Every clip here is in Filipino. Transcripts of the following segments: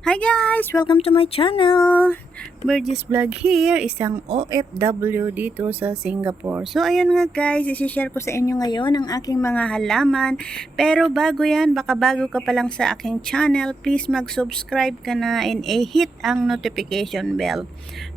Hi guys! Welcome to my channel! Burgess Vlog here, isang OFW dito sa Singapore. So ayun nga guys, isi-share ko sa inyo ngayon ang aking mga halaman. Pero bago yan, baka bago ka pa lang sa aking channel, please mag-subscribe ka na and i-hit ang notification bell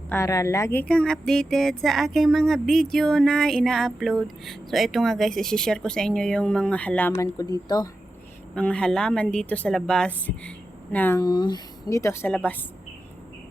para lagi kang updated sa aking mga video na ina-upload. So ito nga guys, isi-share ko sa inyo yung mga halaman ko dito. Mga halaman dito sa labas ng dito sa labas.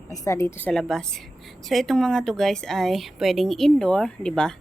Basta dito sa labas. So itong mga to guys ay pwedeng indoor di ba?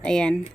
Ayan.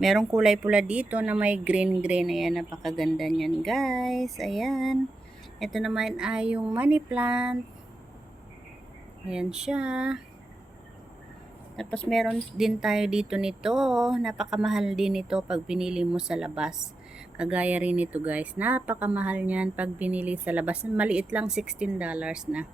Merong kulay pula dito na may green green. Ayan napakaganda niyan guys. Ayan. Ito naman ay yung money plant. Ayan siya. Tapos meron din tayo dito nito. Napakamahal din ito pag binili mo sa labas Kagaya rin nito guys. Napakamahal niyan pag binili sa labas. Maliit lang $16 na.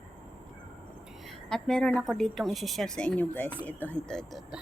At meron ako ditong isi-share sa inyo guys. Ito, ito, ito, ito.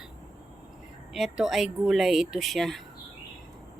Ito ay gulay. Ito siya.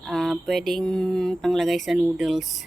Uh, pwedeng panglagay sa noodles.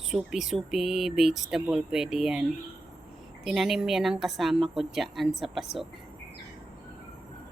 Soupy-soupy vegetable. Pwede yan. Tinanim yan ang kasama ko dyan sa paso.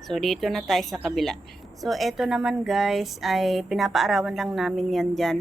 So, dito na tayo sa kabila. So, eto naman guys, ay pinapaarawan lang namin yan dyan.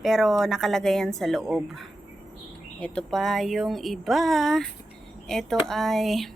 Pero, nakalagay yan sa loob. Ito pa yung iba. Ito ay,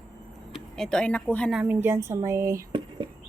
ito ay nakuha namin dyan sa may,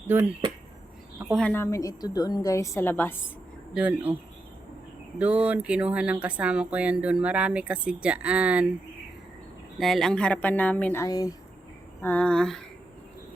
dun. Nakuha namin ito doon guys sa labas. Dun, oh. Doon, kinuha ng kasama ko yan doon. Marami kasi dyan. Dahil ang harapan namin ay, ah, uh,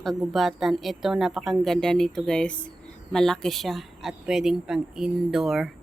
kagubatan. Ito, napakaganda nito guys. Malaki siya at pwedeng pang indoor.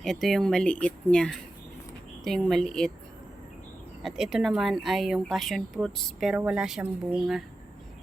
Ito yung maliit niya. Ito yung maliit. At ito naman ay yung passion fruits pero wala siyang bunga.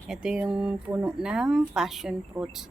Ito yung puno ng passion fruits.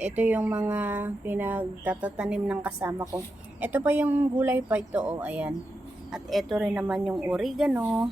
Ito yung mga pinagtatatanim ng kasama ko. Ito pa yung gulay pa ito, oh, ayan. At ito rin naman yung oregano.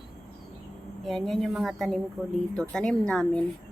Ayan, yan yung mga tanim ko dito. Tanim namin.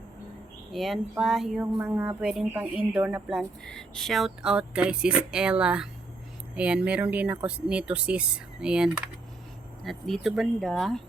Ayan pa yung mga pwedeng pang indoor na plant. Shout out kay sis Ella. Ayan, meron din ako nito sis. Ayan. At dito banda.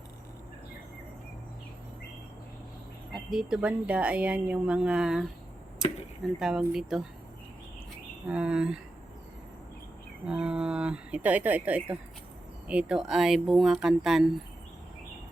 At dito banda, ayan yung mga ang tawag dito. Uh, uh, ito, ito, ito, ito. Ito ay bunga kantan.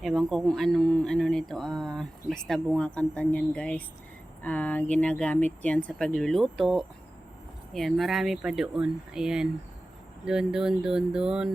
Ewan ko kung anong ano nito. Uh, basta bunga kantan yan guys uh, ginagamit yan sa pagluluto. Yan marami pa doon. Ayan. Doon doon doon doon.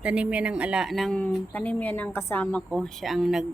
Tanim yan ng ala ng tanim yan ng kasama ko. Siya ang nag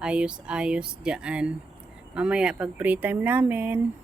ayos ayos diyan mamaya pag free time namin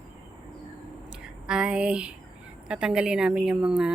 ay tatanggalin namin yung mga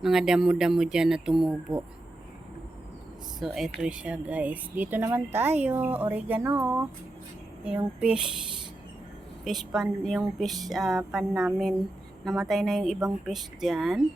mga damo-damo dyan na tumubo. So eto siya guys. Dito naman tayo. Oregano. Yung fish fish pan, yung fish uh, pan namin. Namatay na yung ibang fish dyan.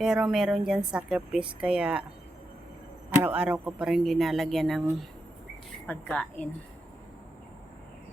Pero meron dyan sucker fish kaya araw-araw ko pa rin linalagyan ng pagkain.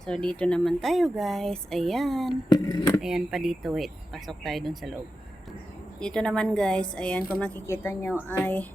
So, dito naman tayo guys. Ayan. Ayan pa dito. Wait. Pasok tayo dun sa loob. Dito naman guys. Ayan. Kung makikita nyo ay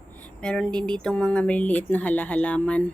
meron din ditong mga maliliit na halahalaman.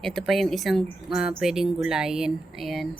Ito pa yung isang uh, pwedeng gulayin. Ayan.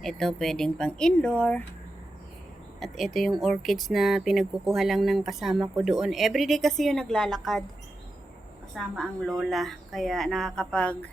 Ito pwedeng pang indoor. At ito yung orchids na pinagkukuha lang ng kasama ko doon. Everyday kasi yung naglalakad kasama ang lola. Kaya nakakapag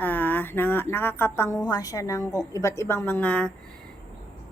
uh, nakakapanguha siya ng iba't ibang mga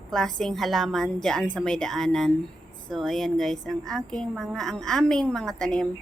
klaseng halaman diyan sa may daanan. So ayan guys, ang aking mga ang aming mga tanim.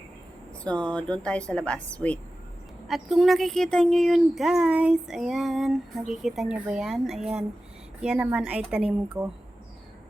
So doon tayo sa labas. Wait. At kung nakikita nyo yun guys, ayan, nakikita nyo ba yan? Ayan, yan naman ay tanim ko.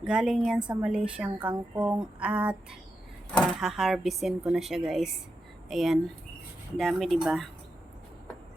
Galing yan sa Malaysiang kangkong at uh, ha-harvestin ko na siya guys. Ayan. Dami 'di ba?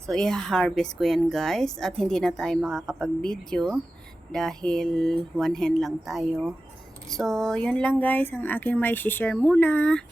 So i-harvest ko yan guys at hindi na tayo makakapag-video dahil one hand lang tayo. So yun lang guys ang aking may share muna.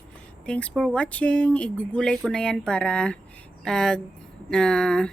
Thanks for watching. Igugulay ko na yan para pag uh,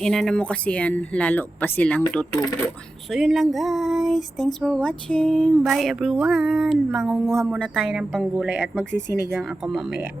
inano mo kasi yan, lalo pa silang tutubo. So, yun lang guys. Thanks for watching. Bye everyone. Mangunguha muna tayo ng panggulay at magsisinigang ako mamaya.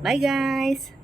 Bye guys!